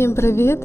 Всім привіт!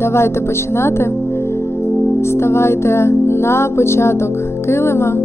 Давайте починати. Ставайте на початок килима.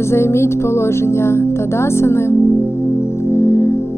Займіть положення тадасани,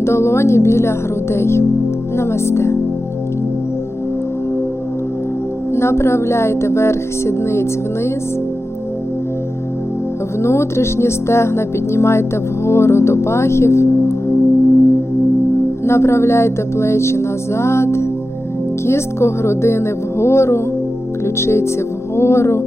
долоні біля грудей. Намасте. Направляйте верх сідниць вниз. Внутрішні стегна піднімайте вгору до пахів. Направляйте плечі назад, кістку грудини вгору, ключиці вгору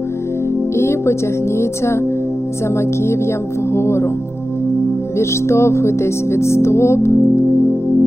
і потягніться за маків'ям вгору. Відштовхуйтесь від стоп,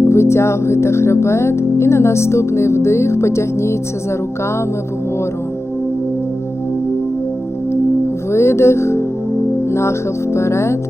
витягуйте хребет і на наступний вдих потягніться за руками вгору. Видих, нахил вперед,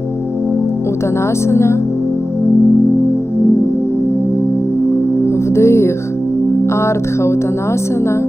утанасана. Вдих, артха утанасана.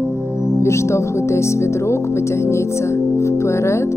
Відштовхуйтесь від рук, потягніться вперед.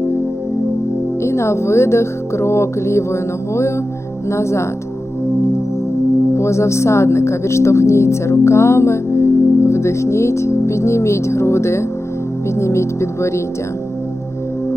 І на видих крок лівою ногою назад. Поза всадника відштовхніться руками, вдихніть, підніміть груди, підніміть підборіддя.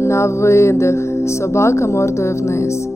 На видих собака мордою вниз.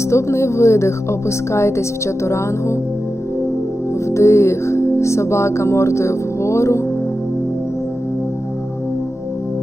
Наступний видих опускайтесь в чатурангу. Вдих, собака мордою вгору.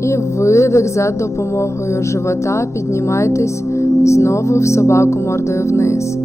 І видих за допомогою живота піднімайтесь знову в собаку мордою вниз.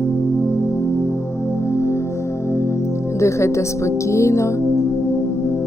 Дихайте спокійно,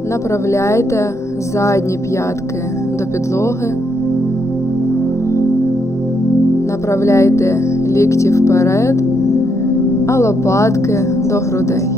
направляйте задні п'ятки до підлоги. Направляйте лікті вперед, а лопатки до грудей.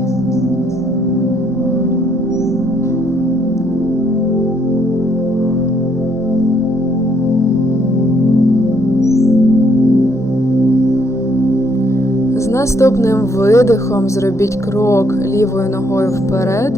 З наступним видихом зробіть крок лівою ногою вперед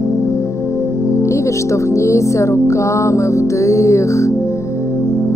і відштовхніться руками вдих.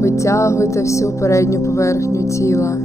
Витягуйте всю передню поверхню тіла.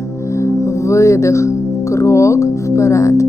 Видих, крок вперед.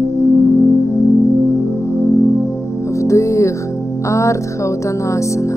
Вдих, артха утанасана.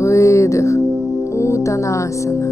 Видих, утанасана.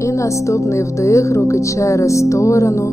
І наступний вдих, руки через сторону,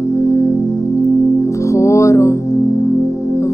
вгору,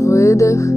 видих,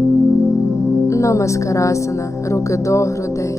намаскарасана, руки до грудей.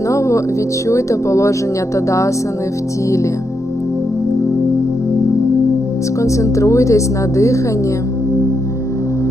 Знову відчуйте положення тадасани в тілі. Сконцентруйтесь на диханні,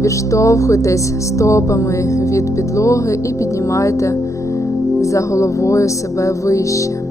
відштовхуйтесь стопами від підлоги і піднімайте за головою себе вище.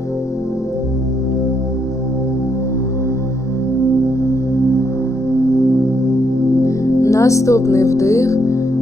Наступний вдих.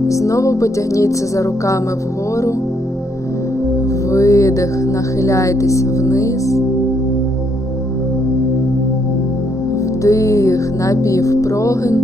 Знову потягніться за руками вгору. Видих, нахиляйтесь вниз. Вдих, напівпрогин.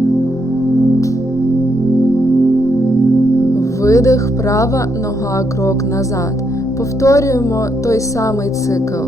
Видих, права нога, крок назад. Повторюємо той самий цикл.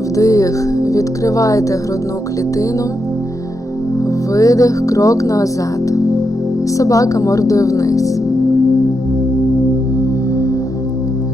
Вдих, відкривайте грудну клітину. Видих, крок назад. Собака мордою вниз.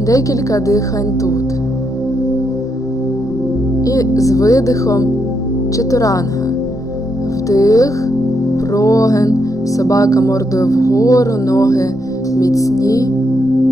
Декілька дихань тут. І з видихом чатуранга. Вдих, прогин, собака мордою вгору, ноги міцні.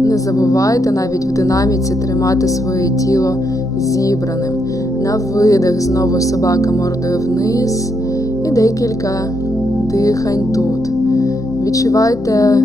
Не забувайте навіть в динаміці тримати своє тіло зібраним. На видих знову собака мордою вниз. І декілька дихань тут. Відчувайте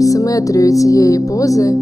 симетрію цієї пози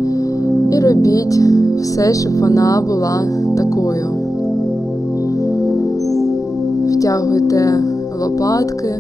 і робіть все, щоб вона була такою. Втягуйте лопатки,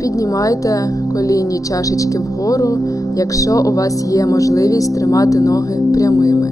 піднімайте колінні чашечки вгору, якщо у вас є можливість тримати ноги прямими.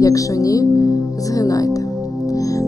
Якщо ні, згинайте.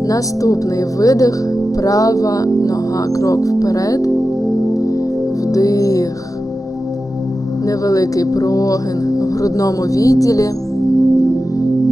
Наступний видих, права нога, крок вперед, вдих, невеликий прогин в грудному відділі.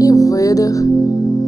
І видих,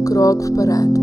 крок вперед.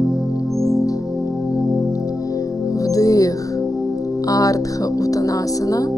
Вдих, артха утанасана.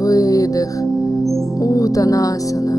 Видих, утанасана.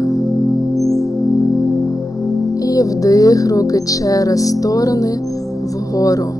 І вдих руки через сторони вгору.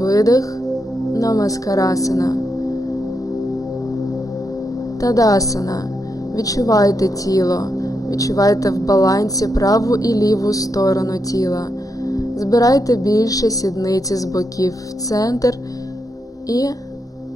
Видих, намаскарасана. Тадасана. Відчувайте тіло, відчувайте в балансі праву і ліву сторону тіла. Збирайте більше сідниці з боків в центр і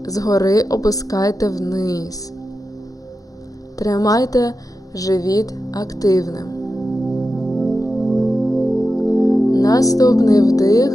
згори опускайте вниз. Тримайте живіт активним. Наступний вдих.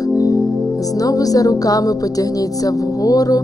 Знову за руками потягніться вгору,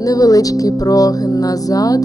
невеличкий прогин назад,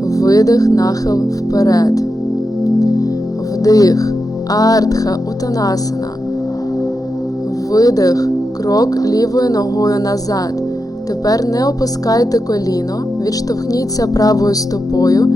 видих, нахил вперед. Вдих, артха, утанасана. Видих, крок лівою ногою назад. Тепер не опускайте коліно, відштовхніться правою стопою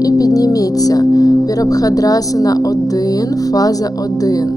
і підніміться. Вірабхадрасана 1, фаза 1.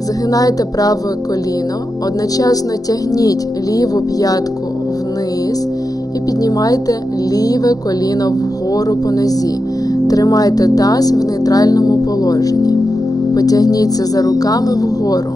Згинайте праве коліно, одночасно тягніть ліву п'ятку вниз і піднімайте ліве коліно вгору по нозі. Тримайте таз в нейтральному положенні. Потягніться за руками вгору.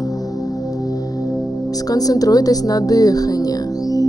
Сконцентруйтесь на диханні.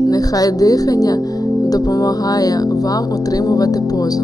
Нехай дихання допомагає вам утримувати позу.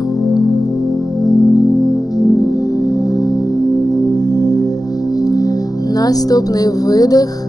Наступний видих,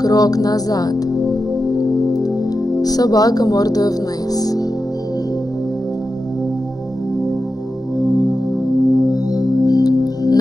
крок назад. Собака мордою вниз.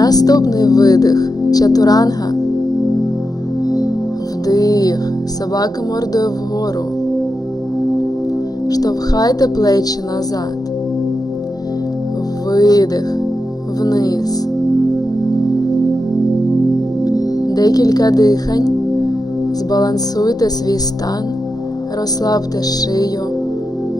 Наступний видих, чатуранга. Вдих, собака мордою вгору. Штовхайте плечі назад. Видих вниз. Декілька дихань. Збалансуйте свій стан, розслабте шию,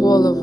голову.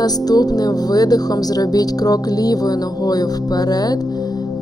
Наступним видихом зробіть крок лівою ногою вперед,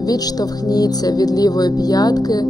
відштовхніться від лівої п'ятки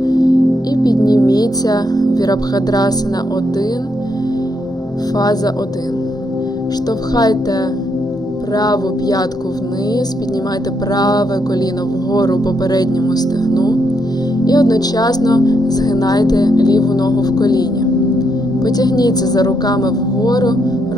і підніміться Вірабхадрасана 1, фаза 1. Штовхайте праву п'ятку вниз, піднімайте праве коліно вгору по передньому стегну і одночасно згинайте ліву ногу в коліні. Потягніться за руками вгору,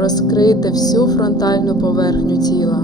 розкрийте всю фронтальну поверхню тіла.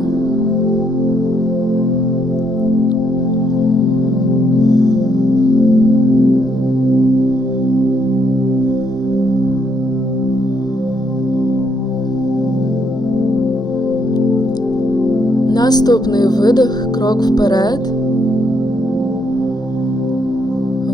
Наступний видих, крок вперед.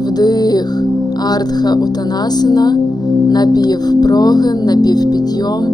Вдих, артха утанасана, напів прогин, напів підйом,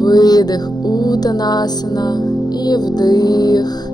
видих утанасана і вдих.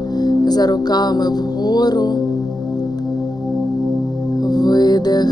За руками вгору, видих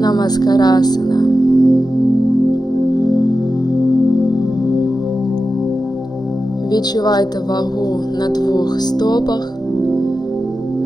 намаскарасана. Відчувайте вагу на двох стопах,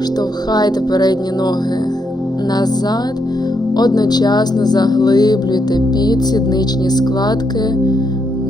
штовхайте передні ноги назад, одночасно заглиблюйте підсідничні складки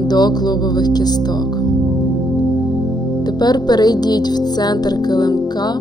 до клубових кісток. Тепер перейдіть в центр килимка,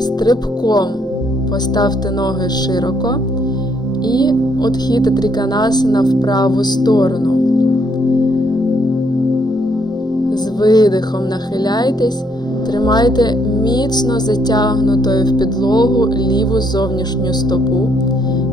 стрибком поставте ноги широко і отхіте триканасана в праву сторону. З видихом нахиляйтесь, тримайте міцно затягнутою в підлогу ліву зовнішню стопу,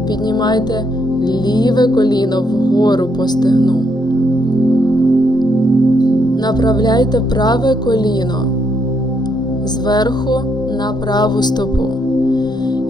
піднімайте ліве коліно вгору по стегну. Направляйте праве коліно зверху на праву стопу.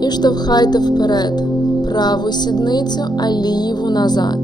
І штовхайте вперед праву сідницю, а ліву назад.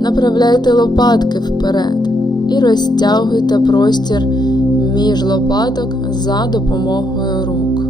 Направляйте лопатки вперед і розтягуйте простір між лопаток за допомогою рук.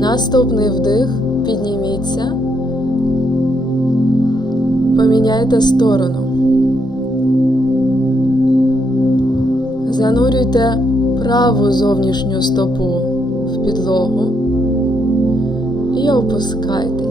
Наступний вдих, підніміться, поміняйте сторону. Занурюйте праву зовнішню стопу в підлогу і опускайтесь.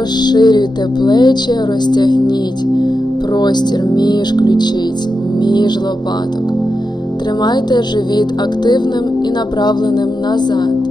Розширюйте плечі, розтягніть простір між ключиць, між лопаток. Тримайте живіт активним і направленим назад.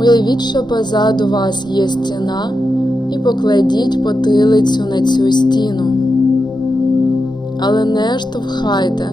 Уявіть, що позаду вас є стіна, і покладіть потилицю на цю стіну. Але не штовхайте,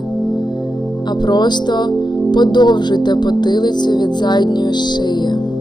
а просто подовжуйте потилицю від задньої шиї.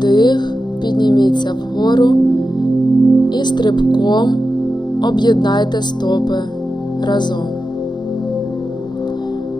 Вдих, підніміться вгору і стрибком об'єднайте стопи разом.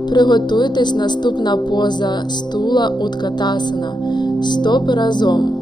Приготуйтесь наступна поза стула уткатасана. Стопи разом.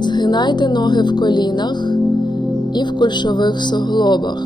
Згинайте ноги в колінах і в кульшових суглобах.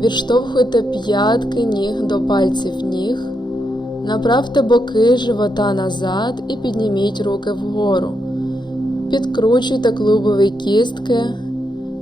Відштовхуйте п'ятки ніг до пальців ніг. Направте боки живота назад і підніміть руки вгору. Підкручуйте клубові кістки,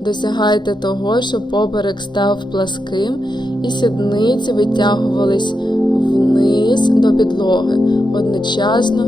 досягайте того, щоб поперек став пласким і сідниці витягувались вниз до підлоги. Одночасно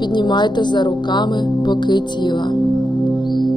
піднімайте за руками боки тіла.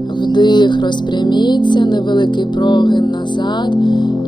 Вдих, розпряміться, невеликий прогин назад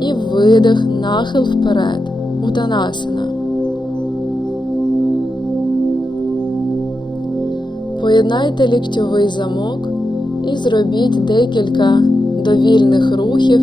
і видих, нахил вперед. Утанасана. Поєднайте ліктьовий замок і зробіть декілька довільних рухів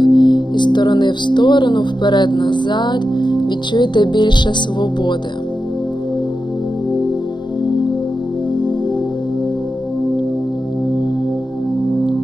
із сторони в сторону, вперед-назад. Відчуйте більше свободи.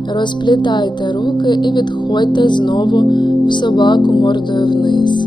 Розплітайте руки і відходьте знову в собаку мордою вниз.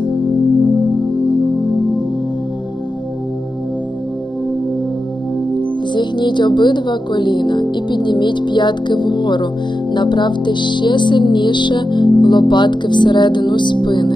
Зігніть обидва коліна і підніміть п'ятки вгору, направте ще сильніше лопатки всередину спини.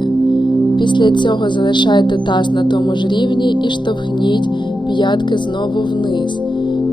Після цього залишайте таз на тому ж рівні і штовхніть п'ятки знову вниз.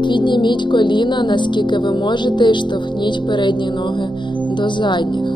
Підніміть коліна, наскільки ви можете, і штовхніть передні ноги до задніх.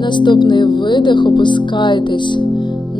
Наступний видих опускайтесь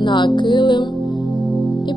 на килим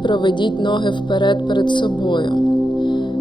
проведіть ноги вперед перед собою.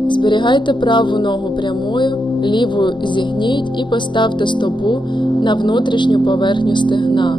Зберігайте праву ногу прямою, ліву зігніть і поставте стопу на внутрішню поверхню стегна.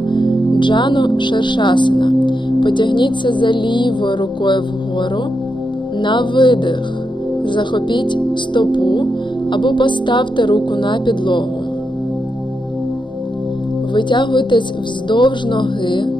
Джану шершасана. Потягніться за лівою рукою вгору. На видих. Захопіть стопу або поставте руку на підлогу. Витягуйтесь вздовж ноги.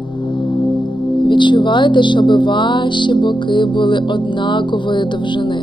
Відчувайте, щоб ваші боки були однакової довжини.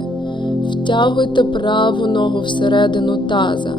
Втягуйте праву ногу всередину таза.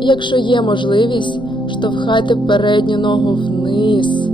Якщо є можливість, штовхайте передню ногу вниз.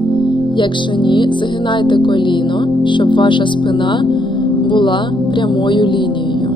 Якщо ні, згинайте коліно, щоб ваша спина була прямою лінією.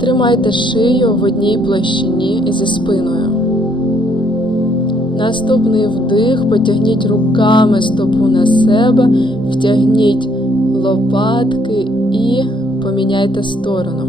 Тримайте шию в одній площині зі спиною. Наступний вдих, потягніть руками стопу на себе, втягніть лопатки і поміняйте сторону.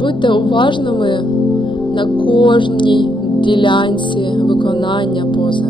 Будьте уважними на кожній ділянці виконання пози.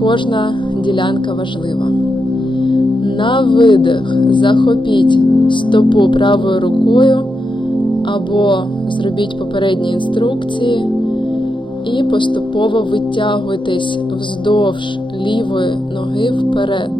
Кожна ділянка важлива. На видих захопіть стопу правою рукою або зробіть попередні інструкції і поступово витягуйтесь вздовж лівої ноги вперед.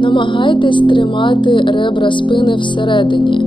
Намагайтесь тримати ребра спини всередині.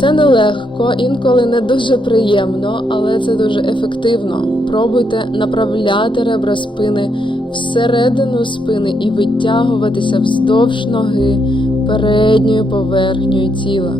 Це нелегко, інколи не дуже приємно, але це дуже ефективно. Пробуйте направляти ребра спини всередину спини і витягуватися вздовж ноги передньою поверхньою тіла.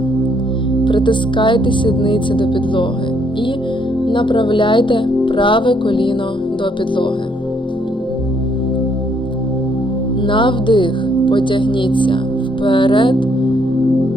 Притискайте сідниці до підлоги направляйте праве коліно до підлоги. На вдих потягніться вперед,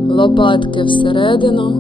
лопатки всередину.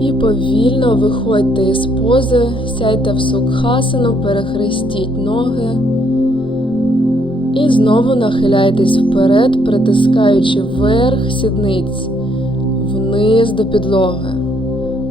І повільно виходьте із пози, сядьте в сукхасану, перехрестіть ноги І знову нахиляйтесь вперед, притискаючи вверх сідниць, вниз до підлоги.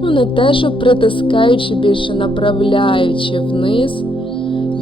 Ну, не те, що притискаючи більше направляючи вниз,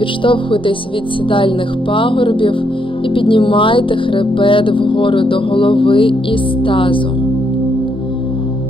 відштовхуйтесь від сідальних пагорбів і піднімайте хребет вгору до голови і тазу.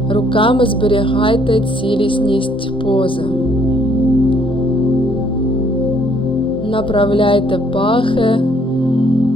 Руками зберігайте цілісність пози. Направляйте пахи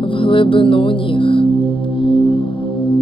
в глибину ніг.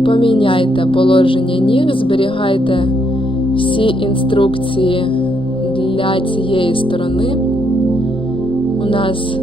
Поміняйте положення ніг, зберігайте всі інструкції для цієї сторони. У нас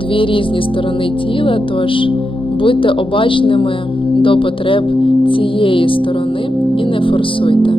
дві різні сторони тіла, тож будьте обачними до потреб цієї сторони і не форсуйте.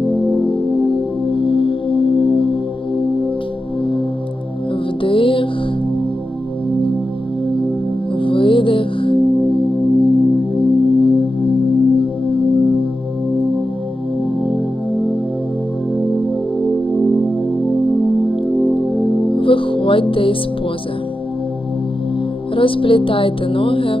Розплітайте ноги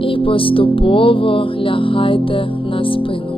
і поступово лягайте на спину.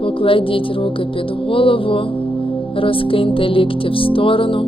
Покладіть руки під голову, розкиньте лікті в сторону,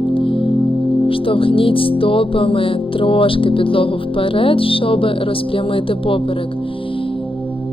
штовхніть стопами трошки підлогу вперед, щоб розпрямити поперек.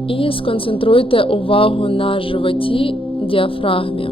І сконцентруйте увагу на животі діафрагмі.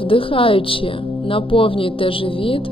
Вдихаючи, наповнюйте живіт,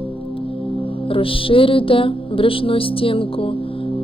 розширюйте брюшну стінку,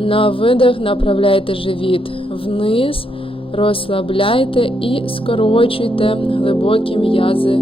на видих направляйте живіт вниз, розслабляйте і скорочуйте глибокі м'язи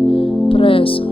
пресу.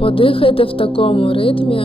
Подихайте в такому ритмі.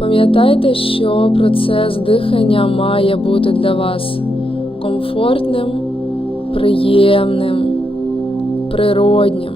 Пам'ятайте, що процес дихання має бути для вас комфортним, приємним, природнім.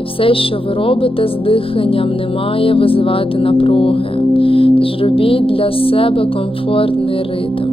І все, що ви робите з диханням, не має визивати напруги. Тож робіть для себе комфортний ритм.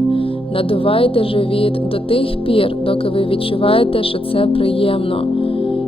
Надувайте живіт до тих пір, доки ви відчуваєте, що це приємно.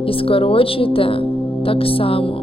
І скорочуйте так само.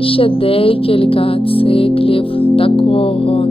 Ще декілька циклів такого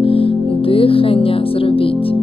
дихання зробіть.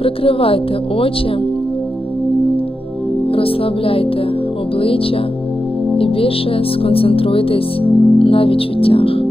Прикривайте очі, розслабляйте обличчя і більше сконцентруйтесь на відчуттях.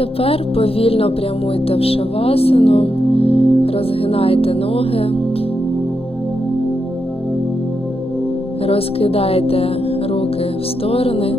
Тепер повільно прямуйте в шавасану, розгинайте ноги, розкидайте руки в сторони.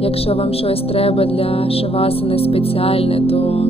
Якщо вам щось треба для шавасани спеціальне, то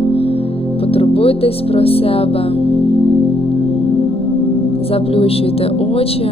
потурбуйтесь про себе, заплющуйте очі,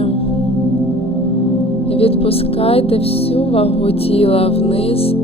відпускайте всю вагу тіла вниз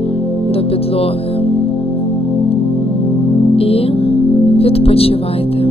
до підлоги і відпочивайте.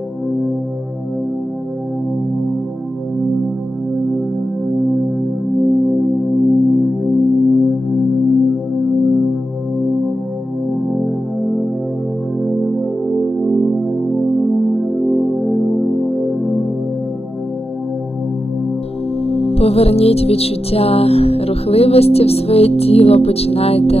Поверніть відчуття рухливості в своє тіло, починайте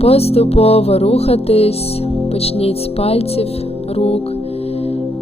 поступово рухатись, почніть з пальців рук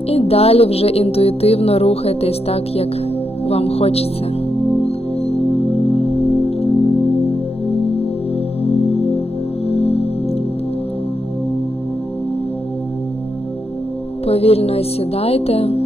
і далі вже інтуїтивно рухайтесь так, як вам хочеться. Повільно сідайте.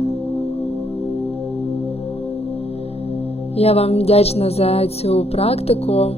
Я вам вдячна за цю практику.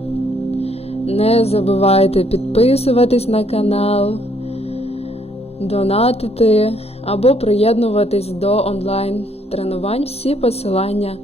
Не забувайте підписуватись на канал, донатити або приєднуватись до онлайн тренувань. Всі посилання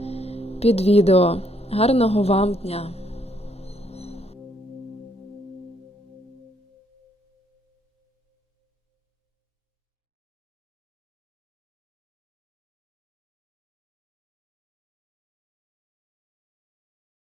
під відео. Гарного вам дня!